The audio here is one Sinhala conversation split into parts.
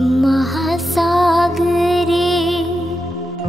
महासागरे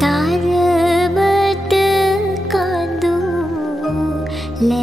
तारमत हासागरे तार कादु ल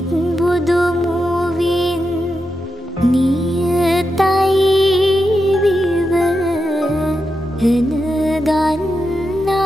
සිත් බුදු මුවින් නියතයි විවහන ගන්නා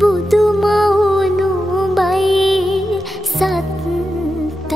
බුදු මවුණු බයි සත්තයි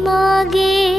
මගේ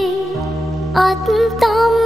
අත්තම්